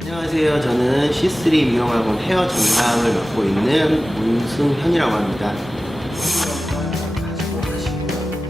안녕하세요. 저는 C3 미용학원 헤어 전담을 맡고 있는 문승현이라고 합니다.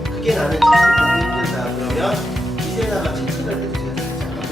크게 나는 자식이 힘들다 그러면 기세다가 체크를 해주세요.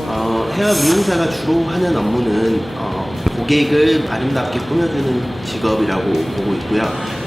어, 헤어 미용사가 주로 하는 업무는 어, 고객을 아름답게 꾸며주는 직업이라고 보고 있고요.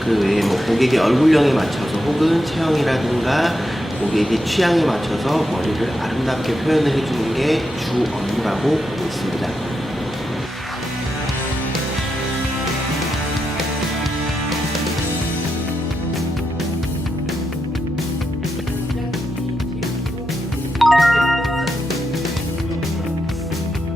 그 외에 뭐 고객의 얼굴형에 맞춰서 혹은 체형이라든가 고객의 취향에 맞춰서 머리를 아름답게 표현을 해주는 게 주 업무라고 보고 있습니다.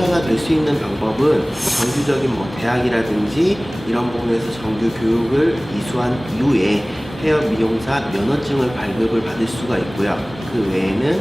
미용사가 될 수 있는 방법은 정규적인 뭐 대학이라든지 이런 부분에서 정규 교육을 이수한 이후에 헤어 미용사 면허증을 발급을 받을 수가 있고요. 그 외에는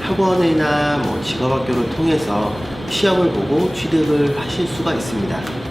학원이나 뭐 직업학교를 통해서 시험을 보고 취득을 하실 수가 있습니다.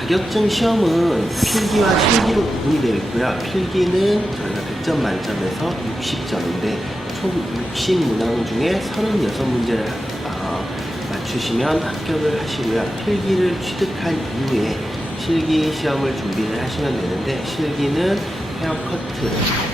자격증 시험은 필기와 실기로 구분이 되어 있고요. 필기는 저희가 100점 만점에서 60점인데 총 60문항 중에 36문제를 어, 맞추시면 합격을 하시고요. 필기를 취득한 이후에 실기 시험을 준비를 하시면 되는데 실기는 헤어 커트,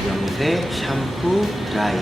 염색, 샴푸, 드라이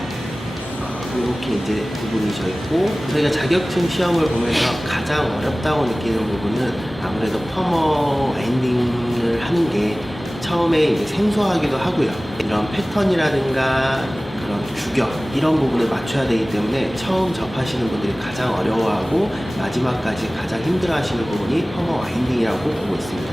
이렇게 이제 구분이 져 있고 저희가 자격증 시험을 보면서 가장 어렵다고 느끼는 부분은 아무래도 퍼머 엔딩을 하는 게 처음에 이제 생소하기도 하고요. 이런 패턴이라든가 그런 규격 이런 부분을 맞춰야 되기 때문에 처음 접하시는 분들이 가장 어려워하고 마지막까지 가장 힘들어하시는 부분이 퍼머 와인딩이라고 보고 있습니다.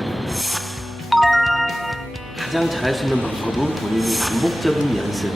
가장 잘할 수 있는 방법은 본인이 반복적인 연습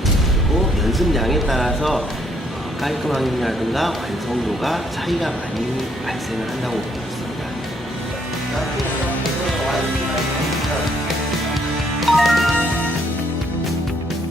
그리고 연습량에 따라서 어, 깔끔함이라든가 완성도가 차이가 많이 발생을 한다고 보고 있습니다.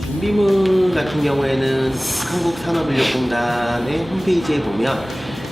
준비물 같은 경우에는 한국산업인력공단의 홈페이지에 보면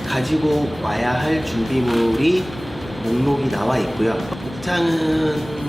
가지고 와야 할 준비물이 목록이 나와 있고요. 복장은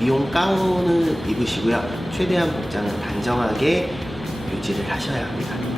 미용 가운을 입으시고요. 최대한 복장은 단정하게 유지를 하셔야 합니다.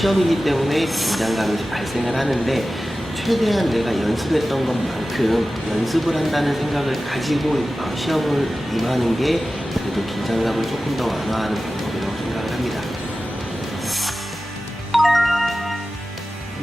시험이기 때문에 긴장감이 발생을 하는데 최대한 내가 연습했던 것만큼 연습을 한다는 생각을 가지고 어, 시험을 임하는 게 그래도 긴장감을 조금 더 완화하는 방법이라고 생각을 합니다.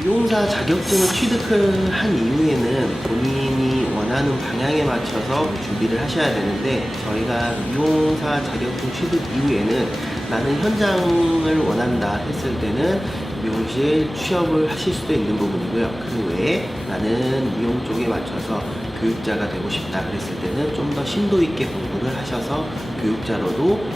미용사 자격증을 취득을 한 이후에는 본인이 원하는 방향에 맞춰서 준비를 하셔야 되는데 저희가 미용사 자격증 취득 이후에는 나는 현장을 원한다 했을 때는 미용실 취업을 하실 수도 있는 부분이고요. 그 외에 나는 미용 쪽에 맞춰서 교육자가 되고 싶다 그랬을 때는 좀 더 심도 있게 공부를 하셔서 교육자로도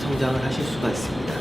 성장을 하실 수가 있습니다.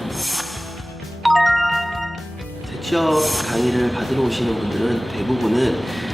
재취업 강의를 받으러 오시는 분들은 대부분은 어,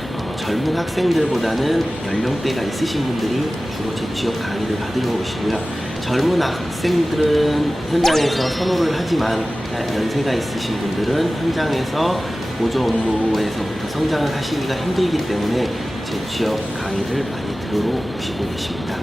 젊은 학생들보다는 연령대가 있으신 분들이 주로 재취업 강의를 받으러 오시고요. 젊은 학생들은 현장에서 선호를 하지만 연세가 있으신 분들은 현장에서 보조 업무에서부터 성장을 하시기가 힘들기 때문에 재취업 강의를 많이 들으러 오시고 계십니다.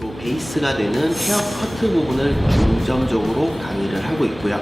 또 베이스가 되는 헤어 커트 부분을 중점적으로 강의를 하고 있고요.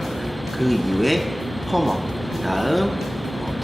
그 이후에 퍼머, 다음 어,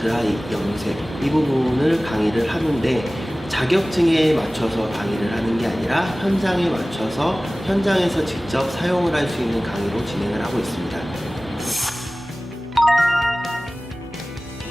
드라이, 염색 이 부분을 강의를 하는데 자격증에 맞춰서 강의를 하는 게 아니라 현장에 맞춰서 현장에서 직접 사용을 할 수 있는 강의로 진행을 하고 있습니다.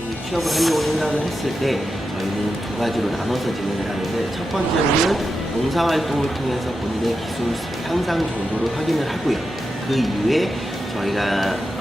이 취업을 하려고 생각을 했을 때 저희는 두 가지로 나눠서 진행을 하는데 첫 번째로는 봉사활동을 통해서 본인의 기술 향상 정도를 확인을 하고요. 그 이후에 저희가 어,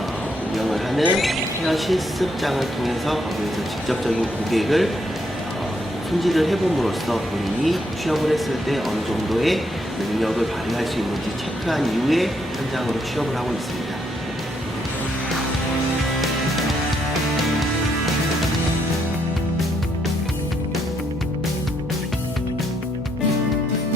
운영을 하는 헤어 실습장을 통해서 거기에서 직접적인 고객을 어, 손질을 해봄으로써 본인이 취업을 했을 때 어느 정도의 능력을 발휘할 수 있는지 체크한 이후에 현장으로 취업을 하고 있습니다.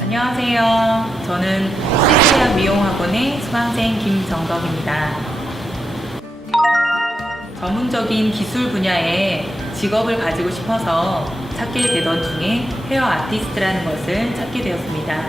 안녕하세요. 저는 시스템 미용학원 수강생 김정덕입니다. 전문적인 기술 분야에 직업을 가지고 싶어서 찾게 되던 중에 헤어 아티스트라는 것을 찾게 되었습니다.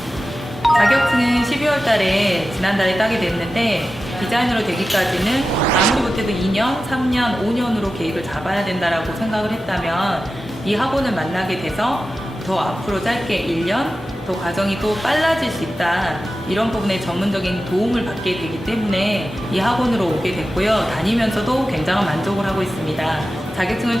자격증은 12월 달에 지난달에 따게 됐는데 디자이너로 되기까지는 아무리 못해도 2년, 3년, 5년으로 계획을 잡아야 된다라고 생각을 했다면 이 학원을 만나게 돼서 더 앞으로 짧게 1년, 더 과정이 또 빨라질 수 있다. 이런 부분에 전문적인 도움을 받게 되기 때문에 이 학원으로 오게 됐고요. 다니면서도 굉장한 만족을 하고 있습니다. 자격증을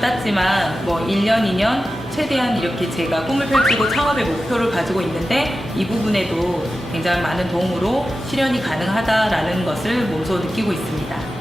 땄지만 뭐 1년, 2년 최대한 이렇게 제가 꿈을 펼치고 창업의 목표를 가지고 있는데 이 부분에도 굉장히 많은 도움으로 실현이 가능하다라는 것을 몸소 느끼고 있습니다.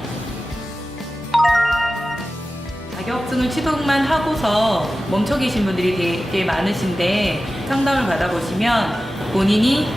자격증을 취득만 하고서 멈춰 계신 분들이 되게 많으신데 상담을 받아보시면 본인이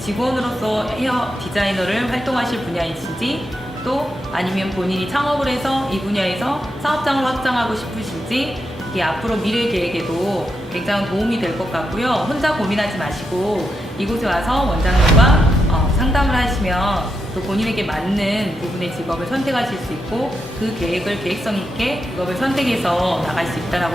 직원으로서 헤어 디자이너를 활동하실 분야이신지 또 아니면 본인이 창업을 해서 이 분야에서 사업장을 확장하고 싶으신지 이게 앞으로 미래 계획에도 굉장히 도움이 될 것 같고요. 혼자 고민하지 마시고 이곳에 와서 원장님과 어, 상담을 하시면 또 본인에게 맞는 부분의 직업을 선택하실 수 있고 그 계획을 계획성 있게 직업을 선택해서 나갈 수 있다라고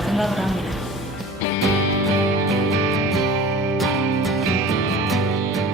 생각을 합니다.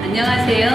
안녕하세요.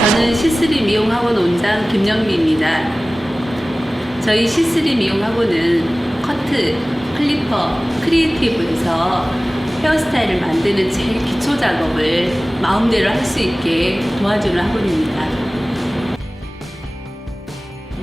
저는 시스리 미용학원 원장 김영미입니다. 저희 시스리 미용학원은 커트, 클리퍼, 크리에이티브에서 헤어스타일을 만드는 제일 기초 작업을 마음대로 할 수 있게 도와주는 학원입니다.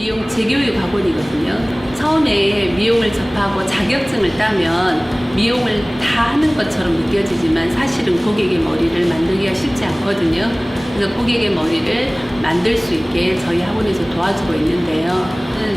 미용 재교육 학원이거든요. 처음에 미용을 접하고 자격증을 따면 미용을 다 하는 것처럼 느껴지지만 사실은 고객의 머리를 만들기가 쉽지 않거든요. 그래서 고객의 머리를 만들 수 있게 저희 학원에서 도와주고 있는데요.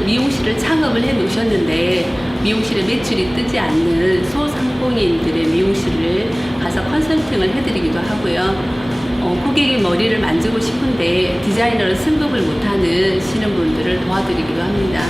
미용실을 창업을 해 놓으셨는데 미용실에 매출이 뜨지 않는 소상공인들의 미용실을 가서 컨설팅을 해드리기도 하고요. 어, 고객의 머리를 만지고 싶은데 디자이너를 승급을 못하는 시는 분들을 도와드리기도 합니다.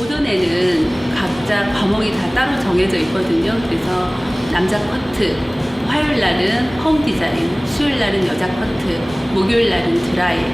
오전에는 각자 과목이 다 따로 정해져 있거든요. 그래서 남자 커트, 화요일 날은 홈 디자인, 수요일 날은 여자 커트, 목요일 날은 드라이,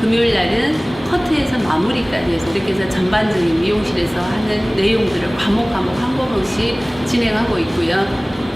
금요일 날은 커트에서 마무리까지 해서 이렇게 해서 전반적인 미용실에서 하는 내용들을 과목 과목 한 과목씩 진행하고 있고요.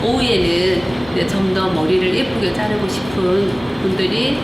오후에는 좀 더 머리를 예쁘게 자르고 싶은 분들이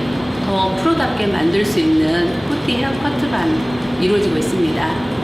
더 프로답게 만들 수 있는 코티 헤어 커트반 이루어지고 있습니다.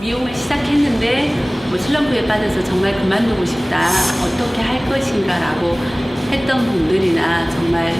미용을 시작했는데 뭐 슬럼프에 빠져서 정말 그만두고 싶다 어떻게 할 것인가라고 했던 분들이나 정말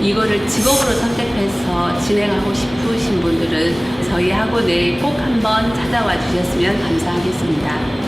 이거를 직업으로 선택해서 진행하고 싶으신 분들은 저희 학원에 꼭 한번 찾아와 주셨으면 감사하겠습니다.